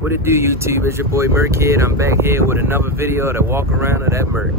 What it do, YouTube? It's your boy Merckid. I'm back here with another video to walk around of that Merc.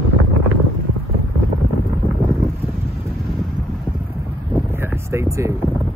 Yeah, stay tuned.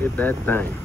Look at that thing.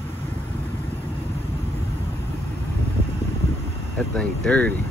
That thing dirty.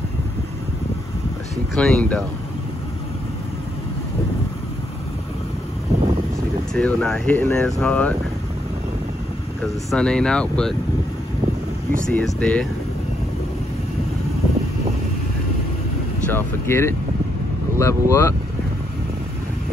But she clean though. See the tail not hitting as hard because the sun ain't out, but you see it's there. Y'all forget it. Level up.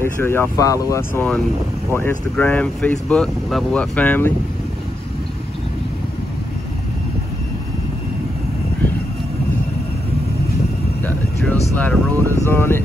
Make sure y'all follow us on, on Instagram, Facebook, Level Up Family. Got the drill slider rotors on it.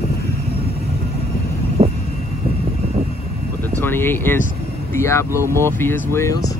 With the 28 inch Diablo Morpheus wheels.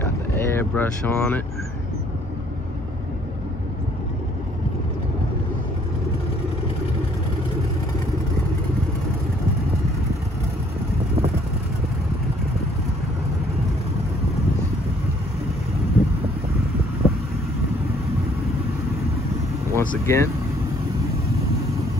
Got airbrush on it. Once again,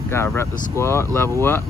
gotta rep the squad, level up.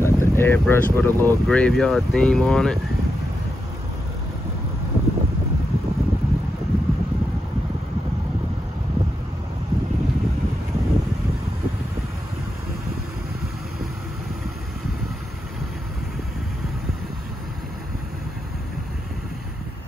Got the airbrush with a little graveyard theme on it.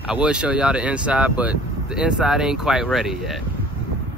I would show y'all the inside, but the inside ain't quite ready yet.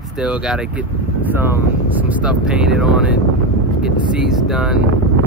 Still gotta get some some stuff painted on it, get the seats done.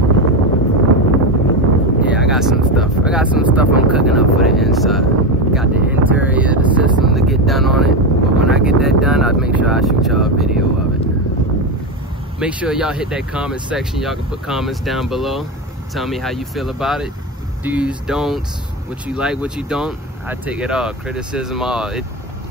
Got some stuff. I got some stuff I'm cooking up for the inside. Got the interior, the system to get done on it. But when I get that done, I'll make sure I shoot y'all a video of it. Make sure y'all hit that comment section. Y'all can put comments down below. Tell me how you feel about it. Do's, don'ts, what you like, what you don't. I take it all. Criticism, all. It,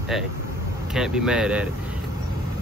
hey, can't be mad at it.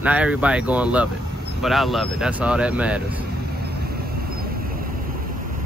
Not everybody gonna love it, but I love it. That's all that matters.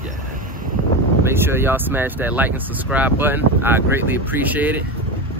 Yeah. Make sure y'all smash that like and subscribe button. I greatly appreciate it.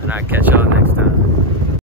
And I'll catch y'all next time.